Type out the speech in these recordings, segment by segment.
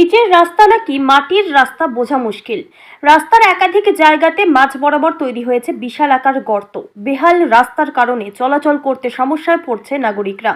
পিচের রাস্তা নাকি মাটির রাস্তা বোঝা মুশকিল। রাস্তার একাধিক জায়গাতে মাঝ বরাবর তৈরি হয়েছে বিশাল আকার গর্ত। বেহাল রাস্তার কারণে চলাচল করতে সমস্যায় পড়ছে নাগরিকরা।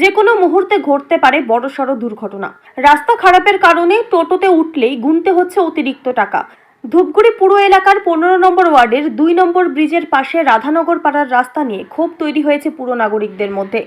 যে কোনো মুহূর্তে ঘটতে পারে বড়সড় দুর্ঘটনা। রাস্তা খারাপের কারণে টোটোতে উঠলেই গুনতে হচ্ছে অতিরিক্ত টাকা। ধূপগুড়ি পুরো এলাকার পনেরো নম্বর ওয়ার্ডের দুই নম্বর ব্রিজের পাশে রাধানগর পাড়ার রাস্তা নিয়ে ক্ষোভ তৈরি হয়েছে পুরো নাগরিকদের মধ্যে।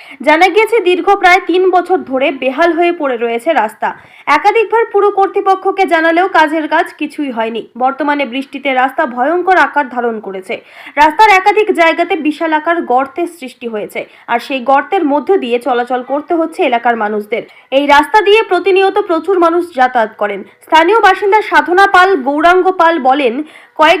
জানা গিয়েছে, দীর্ঘ প্রায় তিন বছর ধরে বেহাল হয়ে পড়ে রয়েছে রাস্তা। একাধিকবার পুরো কর্তৃপক্ষকে জানালেও কাজের কাজ কিছুই হয়নি। বর্তমানে বৃষ্টিতে রাস্তা ভয়ঙ্কর আকার ধারণ করেছে। রাস্তার একাধিক জায়গাতে বিশাল আকার গর্তের সৃষ্টি হয়েছে আর সেই গর্তের মধ্য দিয়ে চলাচল করতে হচ্ছে এলাকার মানুষদের। এই রাস্তা দিয়ে প্রতিনিয়ত প্রচুর মানুষ যাতায়াত করেন। স্থানীয় বাসিন্দা সাধনা পাল, গৌরাঙ্গ পাল বলেন, কয়েক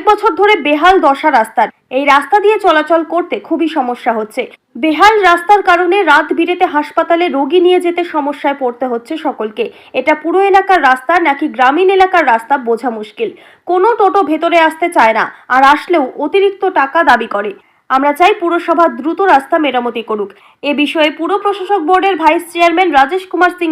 বছর ধরে বেহাল দশা রাস্তার। এই রাস্তা দিয়ে চলাচল করতে খুবই সমস্যা হচ্ছে। বেহাল রাস্তার কারণে রাত বিরেতে হাসপাতালে রোগী নিয়ে যেতে সমস্যায় পড়তে হচ্ছে সকলকে। এটা পুরো এলাকার রাস্তা নাকি গ্রামীণ এলাকার রাস্তা বোঝা মুশকিল। কোনো টোটো ভেতরে আসতে চায় না, আর আসলেও অতিরিক্ত টাকা দাবি করে। আমরা চাই পুরসভা দ্রুত রাস্তা মেরামতি করুক। এ বিষয়ে পুর প্রশাসক বোর্ডের ভাইস চেয়ারম্যান রাজেশ কুমার সিং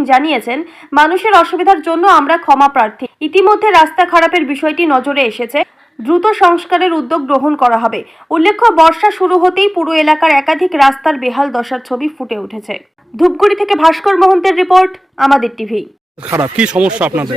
জানিয়েছেন মানুষের অসুবিধার জন্য আমরা ক্ষমা প্রার্থী। ইতিমধ্যে রাস্তা খারাপের বিষয়টি নজরে এসেছে। দ্রুত সংস্কারের উদ্যোগ গ্রহণ করা হবে। উল্লেখ্য বর্ষা শুরু হতেই পুরো এলাকার একাধিক রাস্তার বেহাল দশার ছবি ফুটে উঠেছে। ধূপগুড়ি থেকে ভাস্কর মহন্তের রিপোর্ট আমাদের টিভি। খারাপ কি সমস্যা আপনাদের?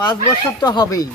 পাঁচ বছর তো হবেই।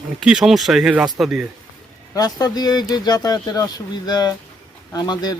মানে কি সমস্যা এই রাস্তা দিয়ে? রাস্তা দিয়ে যে যাতায়াতের অসুবিধা আমাদের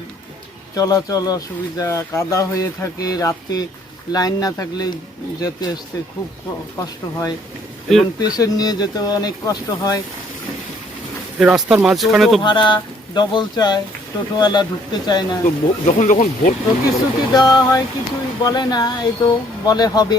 চলাচল অসুবিধা কাদা হয়ে থাকে রাতে লাইন না থাকলে যেতে আসতে খুব কষ্ট হয় এবং পেশেন্ট নিয়ে যেতে অনেক কষ্ট হয়। রাস্তার মাঝখানে তো ভাড়া ডবল চায় টোটোওয়ালা ঢুকতে চায় না। যখন যখন ভোট প্রতিশ্রুতি দেওয়া হয় কিছুই বলে না এই তো বলে হবে।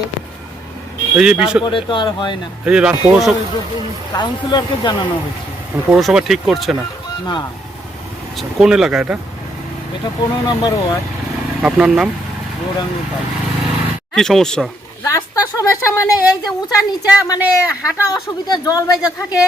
এই বিষয় তো আর হয় না। এই কাউন্সিলরকে জানানো হয়েছে। পৌরসভা ঠিক করছে না? না। আচ্ছা কোন এলাকা এটা? এটা পনেরো নম্বর ওয়ার্ড। আপনার নাম? গৌরাঙ্গ পাল। কি সমস্যা? রাস্তার সমস্যা মানে এই যে উঁচা নিচা মানে হাঁটা অসুবিধা জল বেজে থাকে।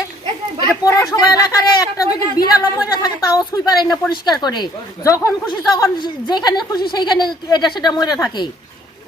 পৌরসভা এলাকার একটা যদি বিড়াল মরে থাকে তাও ছুই পারে না পরিষ্কার করে। যখন খুশি তখন যেখানে খুশি সেইখানে এটা সেটা মরে থাকে।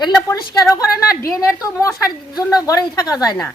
এগুলো পরিষ্কারও করে না ড্রেনের তো মশার জন্য ঘরেই থাকা যায় না।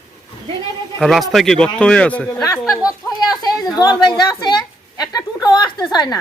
আর রাস্তায় কি গর্ত হয়ে আছে? রাস্তা গত হয়ে আছে এই যে জল বেজে আছে একটা টুটো আসতে চায় না।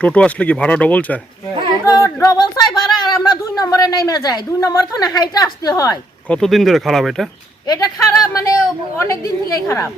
টোটো আসলে কি ভাড়া ডবল চায়? টুটো ডবল চাই ভাড়া আর আমরা দুই নম্বরে নেমে যাই। দুই নম্বর তো না হাইটে আসতে হয়। কতদিন ধরে খারাপ এটা? এটা খারাপ মানে অনেক দিন থেকেই খারাপ।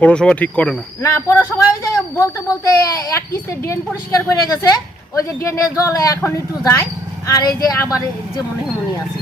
পৌরসভা ঠিক করে না? না পৌরসভায় ওই যে বলতে বলতে এক কিস্তি ড্রেন পরিষ্কার করে গেছে। ওই যে ড্রেনের জল এখন একটু যায় আর এই যে আবার যে মনে মনে আছে।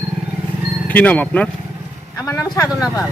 কি নাম আপনার? আমার নাম সাধনা পাল।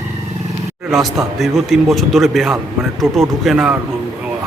রাস্তা দীর্ঘ তিন বছর ধরে বেহাল মানে টোটো ঢুকে না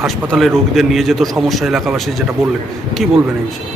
হাসপাতালে রোগীদের নিয়ে যেত সমস্যা এলাকাবাসী যেটা বললেন। কি বলবেন এই বিষয়ে?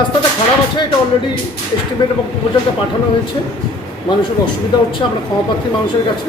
রাস্তাটা খারাপ আছে এটা অলরেডি এস্টিমেট এবং প্রপোজালটা পাঠানো হয়েছে। মানুষের অসুবিধা হচ্ছে আমরা ক্ষমাপ্রার্থী মানুষের কাছে।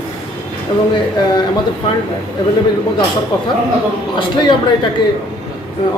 এবং আমাদের ফান্ড অ্যাভেলেবেল মধ্যে আসার কথা। আসলেই আমরা এটাকে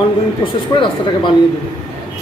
অনগোয়িং প্রসেস করে রাস্তাটাকে বানিয়ে দেবো।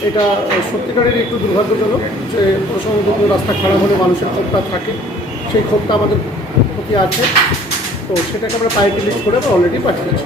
এটা আহ, সত্যিকারেরই একটু দুর্ভাগ্যজনক যে প্রসঙ্গ রাস্তা খারাপ হলে মানুষের ক্ষোভটা থাকে। সেই ক্ষোভটা আমাদের প্রতি আছে। তো সেটাকে আমরা প্রায়োরিটি লিস্ট করে আমরা অলরেডি পাঠিয়েছি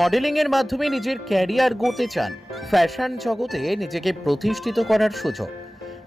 মডেলিং এর মাধ্যমে নিজের ক্যারিয়ার গড়তে চান। ফ্যাশন জগতে নিজেকে প্রতিষ্ঠিত করার সুযোগ।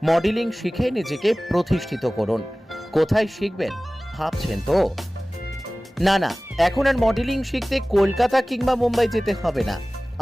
মডেলিং শিখে নিজেকে প্রতিষ্ঠিত করুন। কোথায় শিখবেন, ভাবছেন তো? না না, এখন আর মডেলিং শিখতে কলকাতা কিংবা মুম্বাই যেতে হবে না।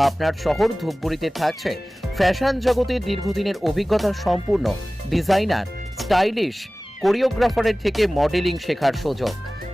আপনার শহর ধূপগুড়িতে থাকছে। ফ্যাশন জগতে দীর্ঘদিনের অভিজ্ঞতা সম্পূর্ণ। ডিজাইনার, স্টাইলিশ কোরিওগ্রাফারের থেকে মডেলিং শেখার সুযোগ।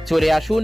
চলে আসুন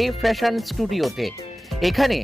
এ ফ্যাশন স্টুডিওতে। এখানে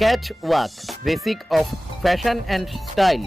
catwalk, basic of fashion and style,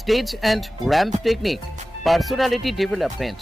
stage and ramp technique, personality development,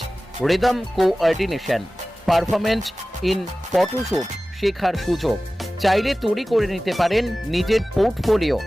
rhythm coordination performance in photoshoot শেখার সুযোগ। চাইলে তৈরি করে নিতে পারেন নিজের পোর্টফোলিও।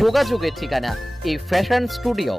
যোগাযোগের ঠিকানা এই ফ্যাশন স্টুডিও,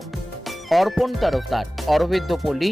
অর্পণ তরফদার, অরবিন্দ পল্লী